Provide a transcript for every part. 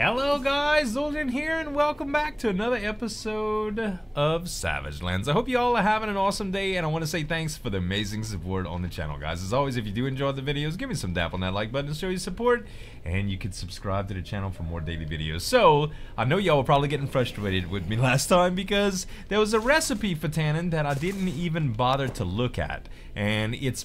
Hello guys, Zueljin here and welcome back to another episode of Savage Lands. I hope you all are having an awesome day and I want to say thanks for the amazing support on the channel guys. As always, if you do enjoy the videos, give me some dap on that like button to show your support and you can subscribe to the channel for more daily videos. So, I know y'all were probably getting frustrated with me last time because there was a recipe for tannin that I didn't even bother to look at and it's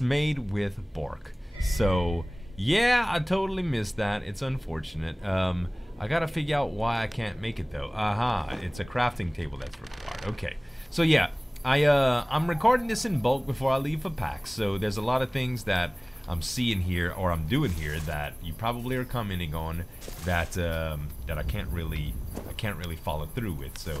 made with bark. So, yeah, I totally missed that. It's unfortunate. Um, I gotta figure out why I can't make it though. Aha, it's a crafting table that's required. Okay, so yeah, I uh, I'm recording this in bulk before I leave for PAX. So there's a lot of things that I'm seeing here or I'm doing here that you probably are commenting on that um, that I can't really I can't really follow through with. So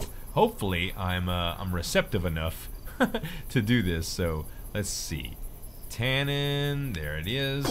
hopefully I'm uh, I'm receptive enough to do this. So let's see, tannin. There it is.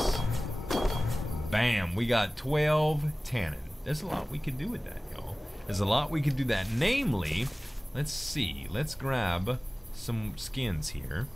Bam, we got 12 tannin. There's a lot we could do with that, y'all. There's a lot we could do that. Namely, let's see. Let's grab some skins here.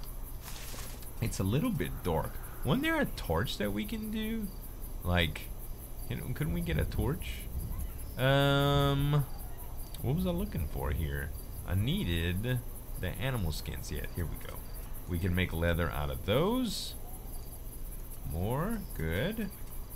It's a little bit dark. Wasn't there a torch that we can do? Like, you know, couldn't we get a torch? Um, what was I looking for here? I needed the animal skins. Yeah, here we go. We can make leather out of those. More, good.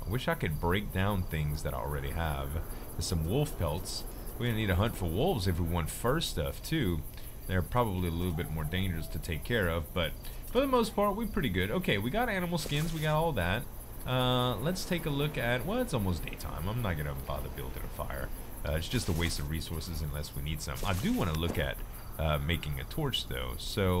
I wish I could break down things that I already have. There's some wolf pelts. We're gonna need to hunt for wolves if we want fur stuff too. They're probably a little bit more dangerous to take care of, but for the most part, we're pretty good. Okay, we got animal skins, we got all that. Uh, let's take a look at, well, it's almost daytime. I'm not gonna bother building a fire. Uh, it's just a waste of resources unless we need some. I do want to look at uh, making a torch though. So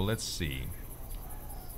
let's see.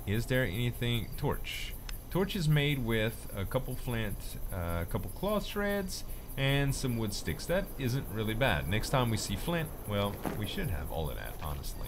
Is there anything? Torch. Torch is made with a couple flint, uh, a couple cloth shreds, and some wood sticks. That isn't really bad. Next time we see flint, well, we should have all of that, honestly.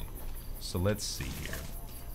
So let's see here.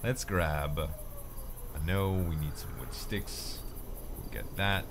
Let's grab, I know we need some wood sticks. We'll get that.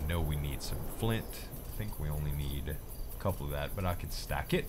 I know we need some flint. I think we only need a couple of that, but I could stack it.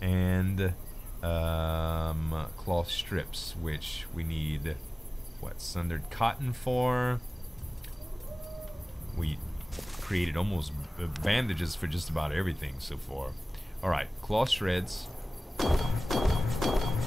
And um, cloth strips, which we need what sundered cotton for. We created almost bandages for just about everything so far. Alright, cloth shreds.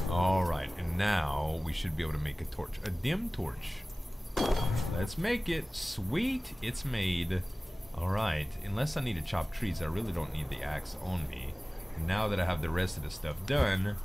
Alright, and now we should be able to make a torch. A dim torch. Let's make it. Sweet, it's made. Alright, unless I need to chop trees, I really don't need the axe on me. And now that I have the rest of the stuff done,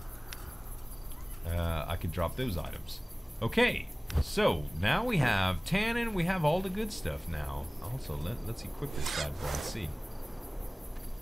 uh, I can drop those items. Okay, so, now we have tannin, we have all the good stuff now. Also, let, let's equip this bad boy and see.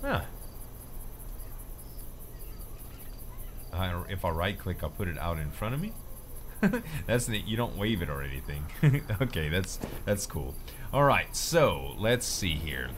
Huh. I, if I right click, I'll put it out in front of me. that's the, you don't wave it or anything. okay, that's that's cool. All right, so let's see here.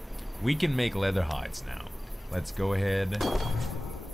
We can make leather hides now. Let's go ahead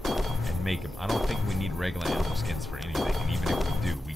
and make them. I don't think we need regular animal skins for anything, and even if we do, we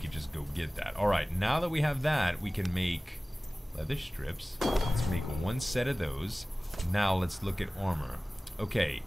get that. Alright, now that we have that, we can make leather strips. Let's make one set of those. Now let's look at armor. Okay,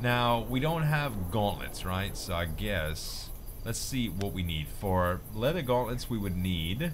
now we don't have gauntlets, right? So I guess, let's see what we need. For leather gauntlets, we would need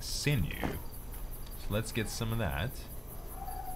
sinew. So let's get some of that.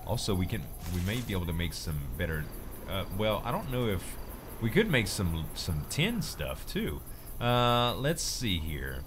Also, we can, we may be able to make some better uh, well, I don't know if we could make some some tin stuff too. Uh, let's see here.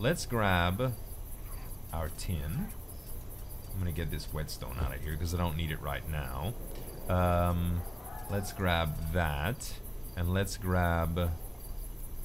Let's grab our tin. I'm gonna get this whetstone out of here because I don't need it right now. Um, let's grab that, and let's grab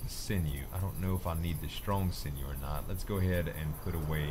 sinew. I don't know if I need the strong sinew or not. Let's go ahead and put away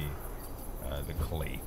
uh, the clay,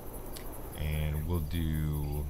and we'll do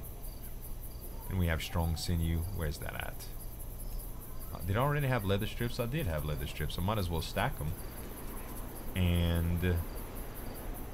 and we have strong sinew. Where's that at? Uh, did I already have leather strips? I did have leather strips. I might as well stack them. And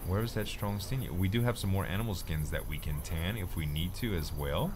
where's that strong sinew? We do have some more animal skins that we can tan if we need to as well.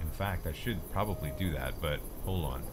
In fact, I should probably do that, but hold on.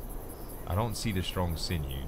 I don't see the strong sinew.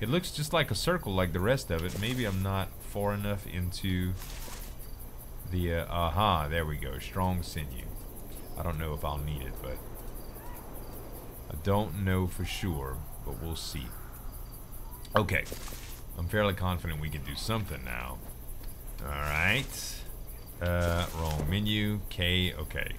It looks just like a circle like the rest of it. Maybe I'm not far enough into the, uh, aha, there we go, strong sinew. I don't know if I'll need it, but I don't know for sure, but we'll see. Okay. I'm fairly confident we can do something now. Alright. Uh, wrong menu. K, okay.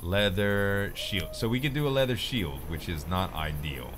leather shield. So we can do a leather shield, which is not ideal.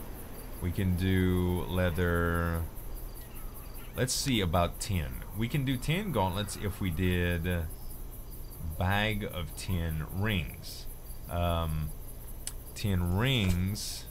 We can do leather... Let's see about 10. We can do 10 gauntlets if we did bag of 10 rings. Um, 10 rings.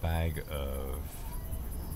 Bag of...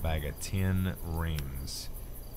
Bag of 10 rings.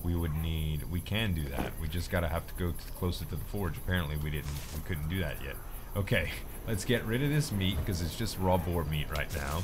We would need we can do that. We just gotta have to go to, closer to the forge. Apparently we didn't we couldn't do that yet. Okay let's get rid of this meat because it's just raw boar meat right now.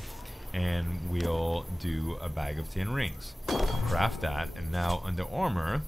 And we'll do a bag of 10 rings. Craft that and now under armor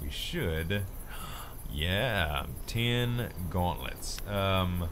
we should yeah 10 gauntlets. Um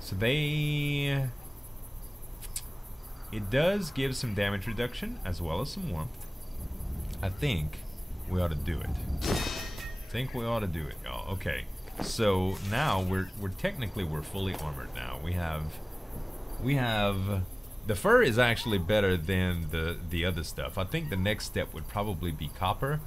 so they it does give some damage reduction as well as some warmth I think we ought to do it. Think we ought to do it, y'all. Okay. So now we're we're technically we're fully armored now. We have we have the fur is actually better than the the other stuff. I think the next step would probably be copper.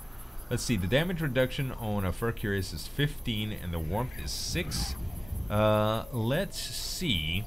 Let's see, the damage reduction on a fur cuirass is 15 and the warmth is 6. Uh, let's see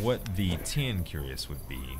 what the tin cuirass would be.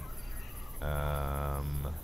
Um,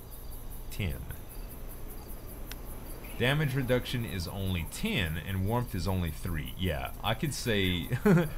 10. Damage reduction is only 10 and warmth is only 3. Yeah, I could say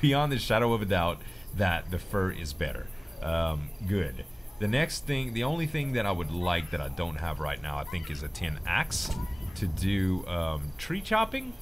beyond the shadow of a doubt that the fur is better. Um, good. The next thing, the only thing that I would like that I don't have right now, I think is a tin axe to do um, tree chopping.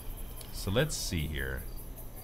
So let's see here.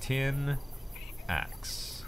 Tin axe.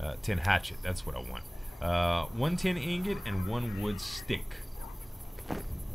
Uh, tin hatchet, that's what I want. Uh, one tin ingot and one wood stick.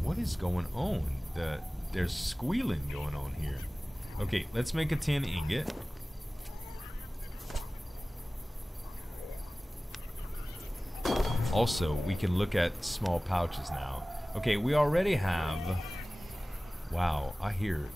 What is going on? The, there's squealing going on here. Okay, let's make a tin ingot. Also, we can look at small pouches now. Okay, we already have... Wow, I hear...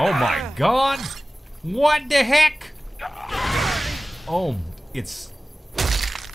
Oh my god! What the heck? Oh, it's...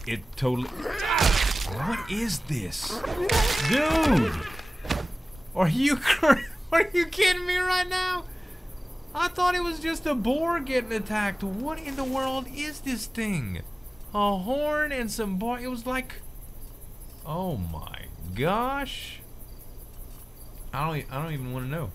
It totally... What is this? Dude! Are you are you kidding me right now? I thought it was just a boar getting attacked. What in the world is this thing? A horn and some boar. It was like, oh my gosh. I don't. I don't even want to know.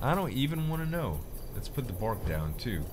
I don't even want to know. Let's put the bark down too.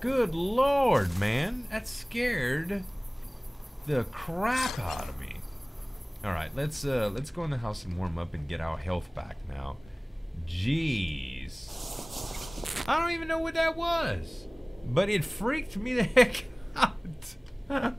Good lord, man, that scared the crap out of me. All right, let's uh, let's go in the house and warm up and get our health back now. Jeez, I don't even know what that was, but it freaked me the heck out.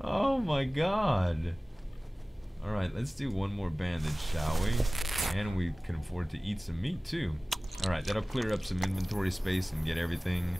oh my god. All right, let's do one more bandage, shall we? And we can afford to eat some meat too. All right, that'll clear up some inventory space and get everything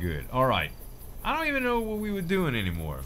good. All right, I don't even know what we were doing anymore.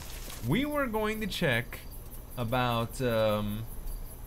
We were going to check about um,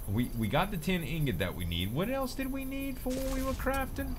we we got the tin ingot that we need. What else did we need for what we were crafting?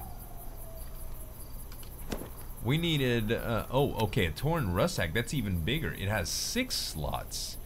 We needed uh, oh okay a torn rucksack. That's even bigger. It has six slots.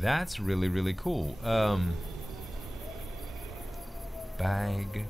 That's really really cool. Um, bag,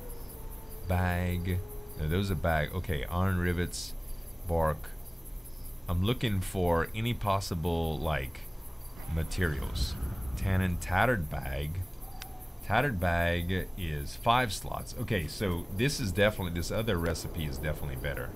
bag. No, those are bag. Okay, iron rivets, bark. I'm looking for any possible like materials. Tannin Tattered Bag. Tattered Bag is five slots. Okay, so this is definitely, this other recipe is definitely better.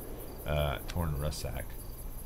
Uh, torn Rucksack.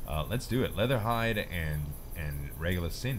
Uh, let's do it. Leather hide and and regular sin.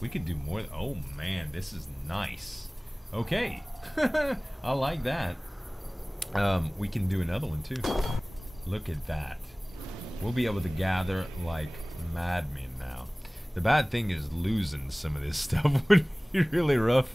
We could do more. Oh man, this is nice. Okay, I like that. Um, we can do another one too. Look at that. We'll be able to gather like madmen now. The bad thing is losing some of this stuff would be really rough.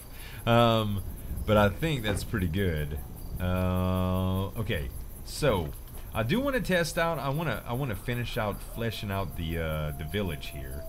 Um, but I think that's pretty good. Uh, okay, so I do want to test out. I want to. I want to finish out fleshing out the uh, the village here.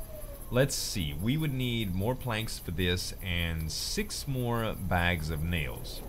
Let's see. We would need more planks for this and six more bags of nails.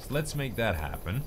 So let's make that happen.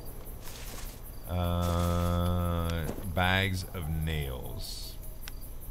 Uh, bags of nails.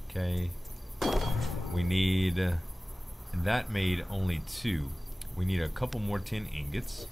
Okay. We need... And that made only two. We need a couple more tin ingots.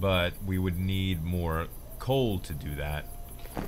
But we would need more coal to do that.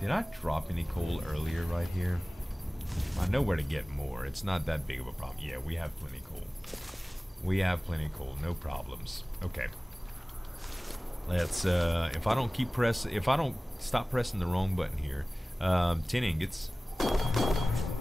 Did I drop any coal earlier right here? I know where to get more. It's not that big of a problem. Yeah, we have plenty coal. We have plenty coal. No problems. Okay. Let's, uh, if I don't keep press, if I don't stop pressing the wrong button here, um, 10 ingots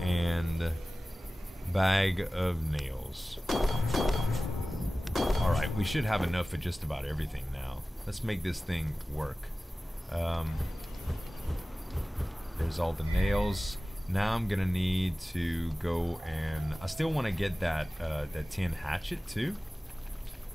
and bag of nails. Alright, we should have enough for just about everything now. Let's make this thing work. Um, there's all the nails. Now I'm gonna need to go and I still want to get that uh, that tin hatchet too.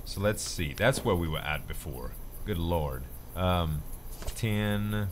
So let's see. That's where we were at before. Good lord. Um, tin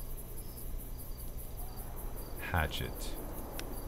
hatchet.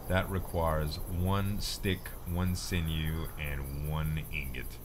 That requires one stick, one sinew, and one ingot.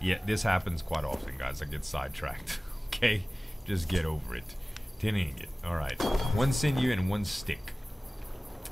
Yeah, this happens quite often, guys. I get sidetracked. okay? Just get over it. Tin ingot. Alright. One sinew and one stick.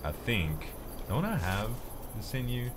I think. Don't I have the sinew?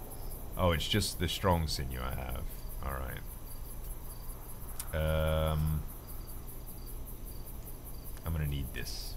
Oh, it's just the strong sinew I have. Alright. Um, I'm gonna need this.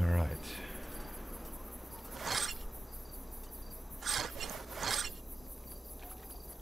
Alright.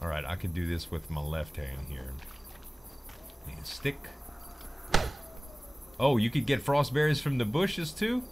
Alright, I can do this with my left hand here. Stick. Oh, you could get frostberries from the bushes too?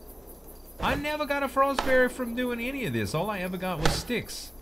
I never got a frostberry from doing any of this. All I ever got was sticks.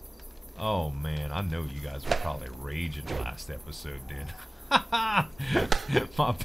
Oh man, I know you guys were probably raging last episode, then. My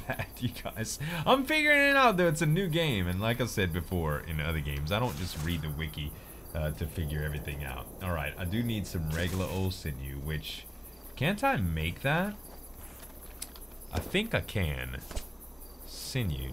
bad, you guys. I'm figuring it out though. It's a new game, and like I said before in other games, I don't just read the wiki uh, to figure everything out. All right, I do need some regular old sinew, which can't I make that? I think I can. Sinew.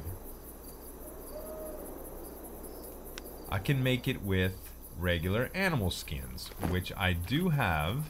I can make it with regular animal skins, which I do have,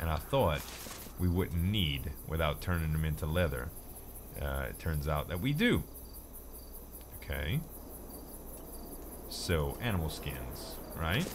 and I thought we wouldn't need without turning them into leather. Uh, it turns out that we do. Okay. So, animal skins, right?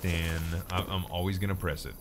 Then I'm, I'm always going to press it.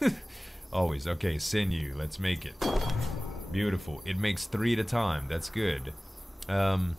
always. Okay, sinew. Let's make it. Beautiful. It makes three at a time. That's good. Um,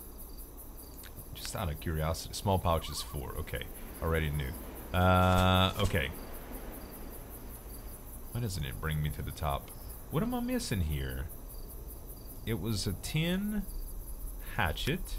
just out of curiosity. Small pouch is four. Okay. Already knew. Uh, okay. Why doesn't it bring me to the top? What am I missing here? It was a tin hatchet.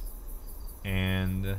And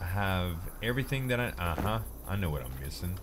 I have everything that I... Uh-huh. I know what I'm missing.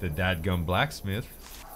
The dadgum blacksmith.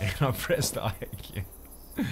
And I pressed I again.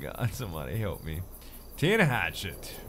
God, somebody help me. Tin hatchet.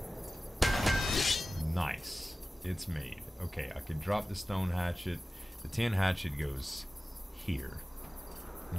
Nice. It's made. Okay, I can drop the stone hatchet. The tin hatchet goes here.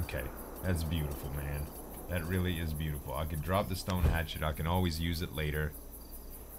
Okay, that's beautiful, man. That really is beautiful. I can drop the stone hatchet. I can always use it later.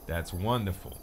That's wonderful.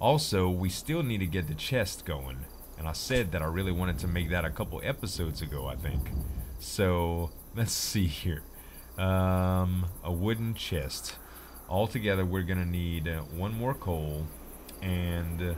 Also, we still need to get the chest going. And I said that I really wanted to make that a couple episodes ago, I think. So, let's see here. Um, a wooden chest. Altogether, we're going to need uh, one more coal and uh,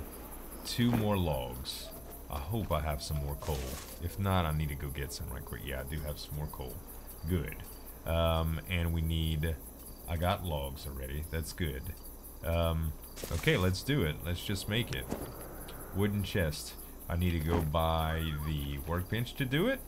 two more logs. I hope I have some more coal. If not, I need to go get some right quick. Yeah, I do have some more coal. Good. Um, and we need... I got logs already. That's good. Um, okay, let's do it. Let's just make it. Wooden chest. I need to go buy the workbench to do it.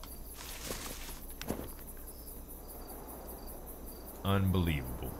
Unbelievable.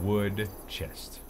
Wood chest.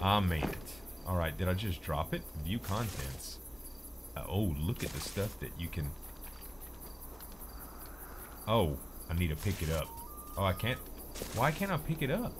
I made it. Alright, did I just drop it? View contents. Uh, oh, look at the stuff that you can... Oh, I need to pick it up. Oh, I can't... Why can't I pick it up?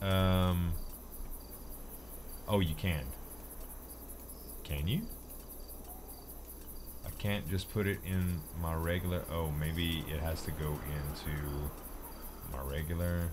Um... Oh, you can. Can you? I can't just put it in my regular... Oh, maybe it has to go into my regular...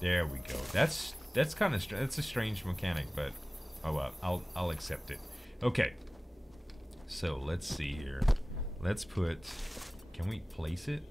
There we go. That's that's kind of that's a strange mechanic, but oh well, I'll I'll accept it. Okay. So let's see here. Let's put. Can we place it?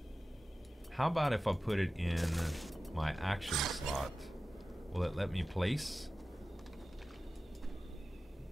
How about if I put it in my action slot? Will it let me place?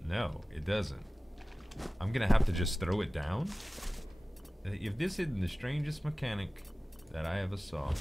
No, it doesn't. I'm gonna have to just throw it down. Uh, if this isn't the strangest mechanic that I ever saw.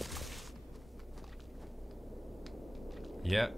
Yep.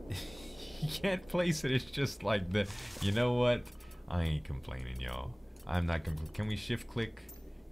you can't place it. It's just like the... You know what? I ain't complaining, y'all. I'm not complaining. Can we shift click?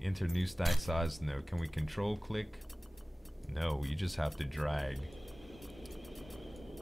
Enter new stack size? No. Can we control click? No, you just have to drag.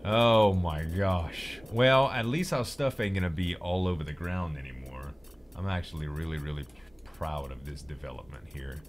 Oh my gosh. Well, at least our stuff ain't gonna be all over the ground anymore. I'm actually really, really proud of this development here.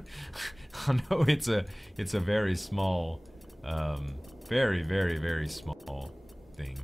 I know it's a it's a very small, um, very, very, very small thing.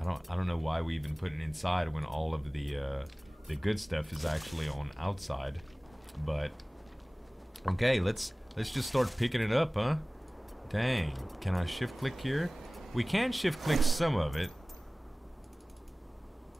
I don't I don't know why we even put it inside when all of the uh, the good stuff is actually on outside. But okay, let's let's just start picking it up, huh? Dang. Can I shift click here? We can shift click some of it.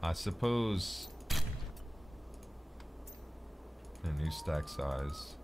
I suppose... A new stack size.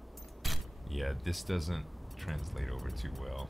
Yeah, this doesn't translate over too well.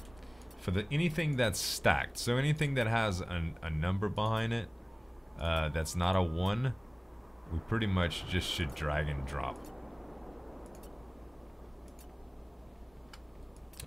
For the anything that's stacked, so anything that has an, a number behind it, uh, that's not a 1, we pretty much just should drag and drop.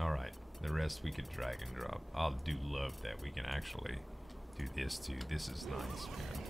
Alright. The rest we could drag and drop. I do love that we can actually do this too. This is nice, man.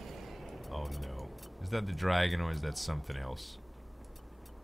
Oh no. Is that the dragon or is that something else?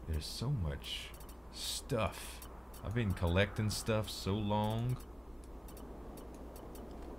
There's so much stuff. I've been collecting stuff so long.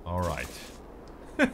Alright.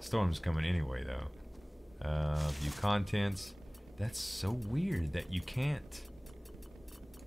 Storm's coming anyway, though. Uh, view contents. That's so weird that you can't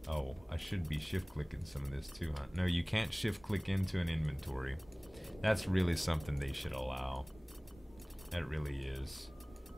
Oh, I should be shift clicking some of this too, huh? No, you can't shift click into an inventory. That's really something they should allow. That really is.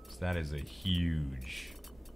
So that is a huge,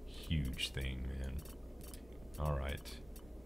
huge thing, man. Alright.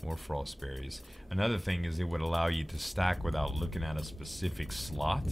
More frostberries. Another thing is it would allow you to stack without looking at a specific slot,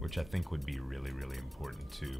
which I think would be really, really important too.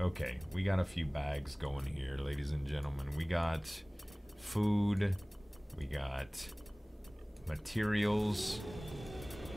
Okay, we got a few bags going here, ladies and gentlemen. We got food. We got materials.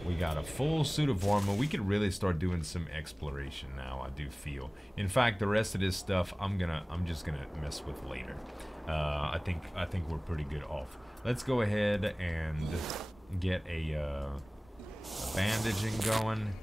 We got a full suit of armor. We could really start doing some exploration now, I do feel. In fact, the rest of this stuff I'm gonna I'm just gonna mess with later. Uh, I think I think we're pretty good off. Let's go ahead and get a, uh, a bandaging going.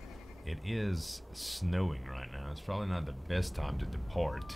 It is snowing right now. It's probably not the best time to depart.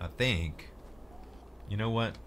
I think, you know what?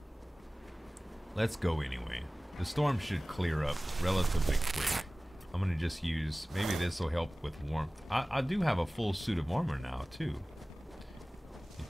Let's go anyway. The storm should clear up relatively quick. I'm gonna just use, maybe this will help with warmth. I, I do have a full suit of armor now, too.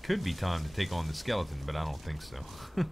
Could be time to take on the skeleton, but I don't think so.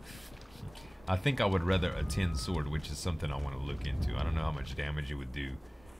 I think I would rather a tin sword, which is something I want to look into. I don't know how much damage it would do.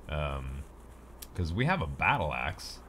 Because um, we have a battle axe.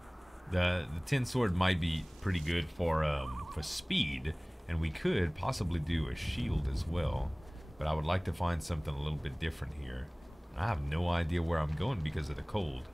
The the tin sword might be pretty good for um, for speed, and we could possibly do a shield as well. But I would like to find something a little bit different here. I have no idea where I'm going because of the cold.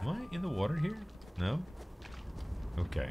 Am I in the water here? No? Okay.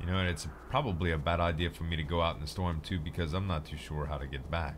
You know, it's probably a bad idea for me to go out in the storm too because I'm not too sure how to get back.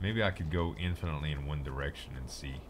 Maybe I could go infinitely in one direction and see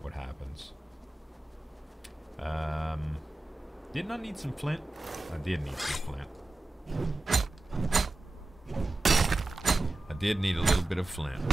what happens. Um, didn't I need some flint? I did need some flint. I did need a little bit of flint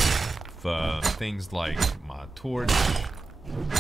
for things like my torch.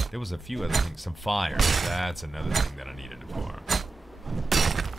There was a few other things. Some fire. That's another thing that I needed for.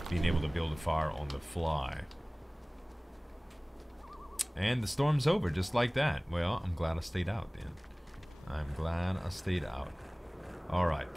Being able to build a fire on the fly. And the storm's over just like that. Well, I'm glad I stayed out then. I'm glad I stayed out. Alright.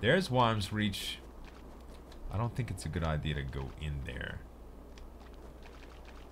There's Wyrm's Reach. I don't think it's a good idea to go in there.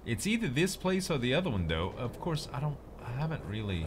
It's either this place or the other one, though. Of course, I don't... I haven't really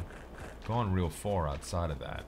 gone real far outside of that.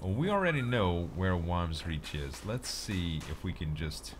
We already know where Wyrm's Reach is. Let's see if we can just...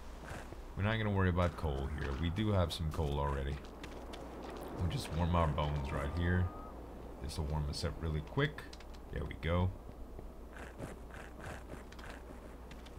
We're not going to worry about coal here. We do have some coal already. We'll just warm our bones right here. This will warm us up really quick. There we go.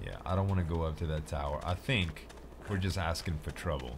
Yeah, I don't want to go up to that tower. I think we're just asking for trouble.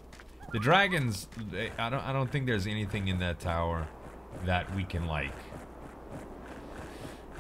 The dragons, they, I don't I don't think there's anything in that tower that we can like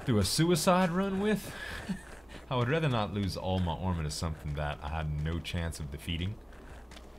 do a suicide run with. I would rather not lose all my armor to something that I had no chance of defeating.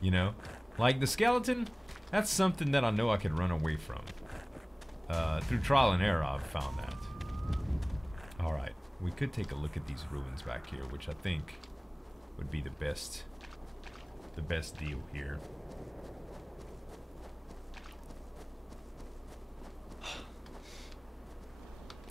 You know? Like the skeleton, that's something that I know I can run away from. Uh, through trial and error, I've found that. Alright, we could take a look at these ruins back here, which I think would be the best, the best deal here.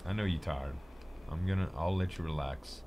I know you're tired. I'm gonna, I'll let you relax.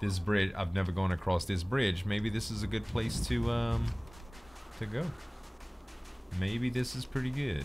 This bridge, I've never gone across this bridge. Maybe this is a good place to, um, to go. Maybe this is pretty good.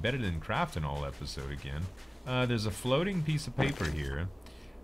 Better than crafting all episode again. Uh, there's a floating piece of paper here.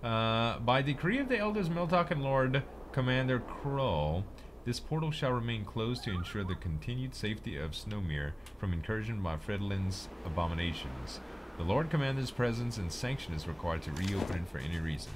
Uh, by decree of the elders Meltok and Lord Commander Kroll, this portal shall remain closed to ensure the continued safety of Snowmere from incursion by Fredlin's abominations. The Lord Commander's presence and sanction is required to reopen it for any reason.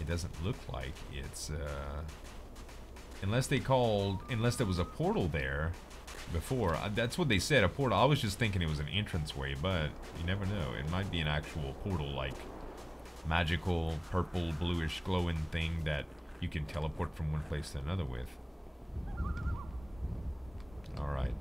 It doesn't look like it's, uh... Unless they called... Unless there was a portal there before. Uh, that's what they said, a portal. I was just thinking it was an entranceway, but you never know. It might be an actual portal, like magical, purple, bluish, glowing thing that you can teleport from one place to another with. Alright.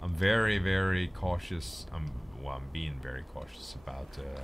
I'm very, very cautious. I'm, well, I'm being very cautious about uh,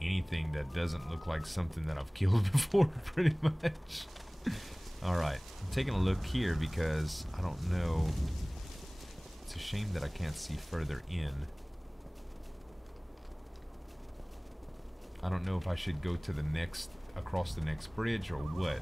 anything that doesn't look like something that I've killed before, pretty much. Alright, I'm taking a look here because I don't know. It's a shame that I can't see further in. I don't know if I should go to the next, across the next bridge or what.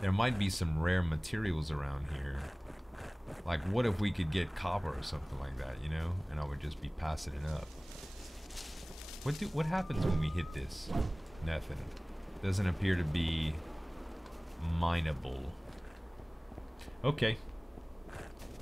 There might be some rare materials around here. Like, what if we could get copper or something like that, you know? And I would just be passing it up. What do, what happens when we hit this? Nothing. Doesn't appear to be mineable. Okay.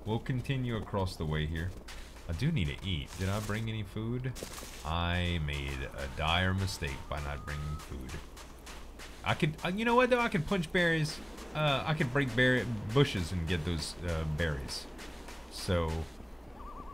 We'll continue across the way here. I do need to eat. Did I bring any food? I made a dire mistake by not bringing food. I could, uh, you know what though? I could punch berries. Uh, I could break berry bushes and get those uh, berries. So,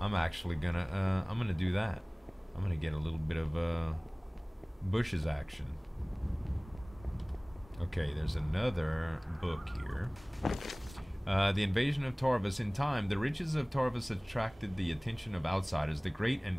I'm actually gonna, uh, I'm gonna do that. I'm gonna get a little bit of uh, bushes action. Okay, there's another book here. Uh, the invasion of Torvus. In time, the riches of Torvus attracted the attention of outsiders. The great and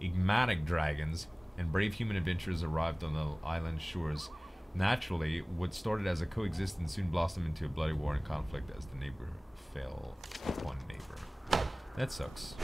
enigmatic dragons and brave human adventurers arrived on the island's shores. Naturally, what started as a coexistence soon blossomed into a bloody war and conflict as the neighbor fell upon neighbor. That sucks.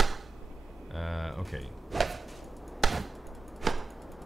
Uh, okay.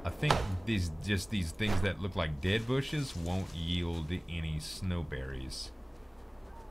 I think these just these things that look like dead bushes won't yield any snowberries.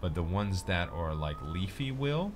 But the ones that are like leafy will.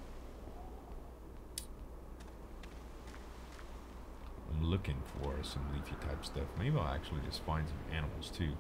Looking for some leafy type stuff. Maybe I'll actually just find some animals too.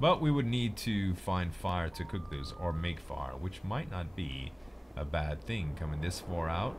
But we would need to find fire to cook those or make fire, which might not be a bad thing coming this far out.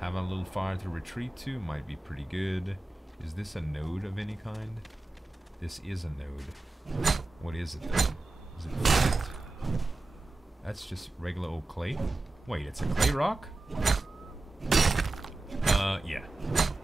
Having a little fire to retreat to might be pretty good. Is this a node of any kind? This is a node. What is it? Is it that's just regular old clay. Wait, it's a clay rock? Uh, yeah.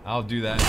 I'll do that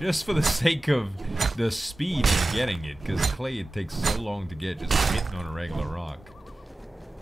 just for the sake of the speed of getting it, because clay it takes so long to get just hitting on a regular rock.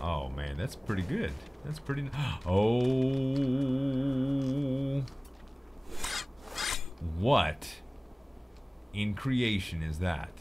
Oh man, that's pretty good. That's pretty. Oh. What in creation is that?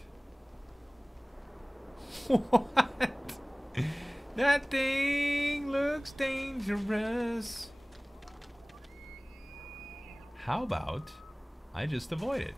What? That thing looks dangerous. How about I just avoid it?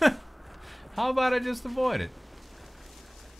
How about I just avoid it?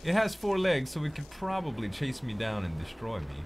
It has four legs, so it could probably chase me down and destroy me.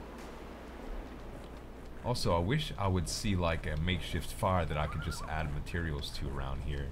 Also, I wish I would see like a makeshift fire that I could just add materials to around here.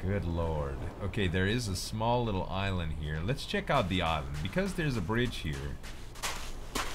Good lord. Okay, there is a small little island here. Let's check out the island. Because there's a bridge here,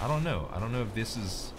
I don't know. I don't know if this is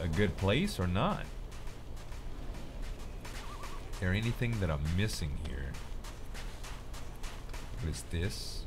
a good place or not there anything that I'm missing here? What is this?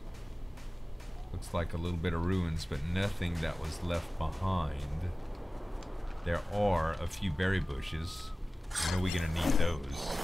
Looks like a little bit of ruins, but nothing that was left behind. There are a few berry bushes. I know we're gonna need those.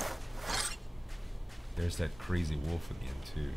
There's that crazy wolf again, too.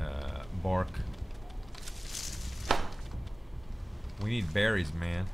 Uh, bark. We need berries, man.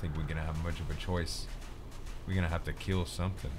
Think we're gonna have much of a choice. We're gonna have to kill something.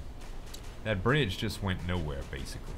That bridge just went nowhere, basically.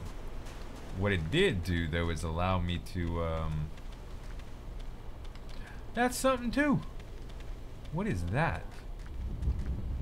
What it did do, though, is allow me to, um... That's something, too. What is that?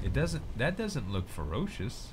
It doesn't, that doesn't look ferocious.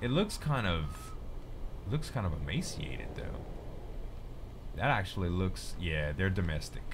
It looks kind of, looks kind of emaciated, though. That actually looks, yeah, they're domestic.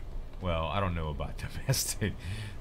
Well, I don't know about domestic.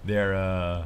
they're, uh,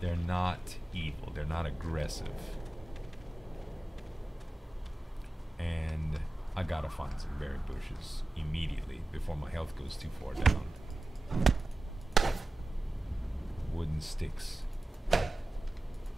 they're not evil. They're not aggressive. And I gotta find some berry bushes immediately before my health goes too far down. Wooden sticks.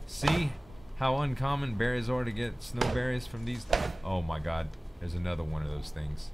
See how uncommon berries are to get snowberries from these? Oh my god, there's another one of those things.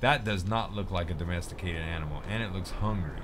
That does not look like a domesticated animal, and it looks hungry.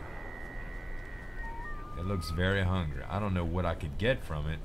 It looks very hungry. I don't know what I could get from it.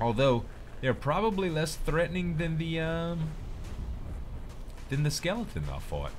Although, they're probably less threatening than the, um, than the skeleton I fought.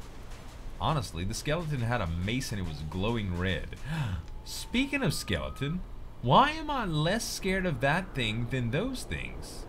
Honestly, the skeleton had a mace and it was glowing red. Speaking of skeleton, why am I less scared of that thing than those things?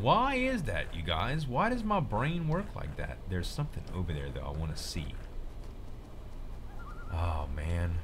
Why is that, you guys? Why does my brain work like that? There's something over there that I want to see. Oh, man.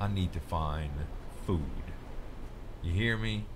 I need to find food. You hear me?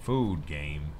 Food game.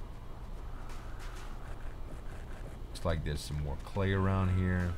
Looks like there's some more clay around here.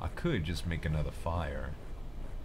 I could just make another fire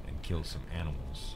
and kill some animals.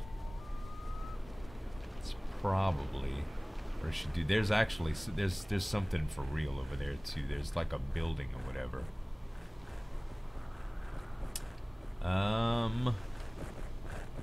It's probably should do. There's actually there's there's something for real over there too. There's like a building or whatever. Um,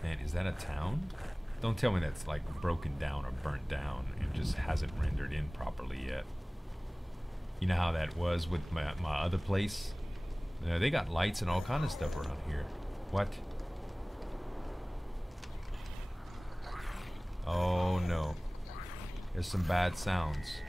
man, is that a town? Don't tell me that's like broken down or burnt down and just hasn't rendered in properly yet. You know how that was with my, my other place? Uh, they got lights and all kind of stuff around here. What? Oh no. There's some bad sounds.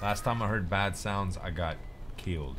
Last time I heard bad sounds, I got killed.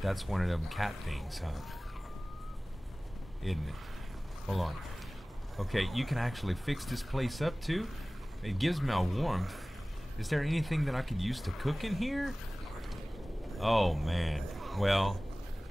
That's one of them cat things, huh? Isn't it? Hold on. Okay, you can actually fix this place up too. It gives me a warmth. Is there anything that I could use to cook in here? Oh man. Well,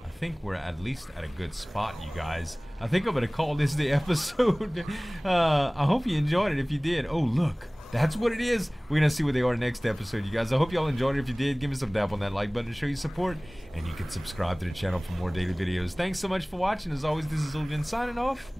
I think we're at least at a good spot, you guys. I think I'm gonna call this the episode. uh, I hope you enjoyed it. If you did, oh look, that's what it is. We're gonna see what they are next episode, you guys. I hope y'all enjoyed it. If you did, give me some dap on that like button to show you support, and you can subscribe to the channel for more daily videos. Thanks so much for watching. As always, this is Zueljin signing off,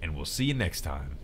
and we'll see you next time.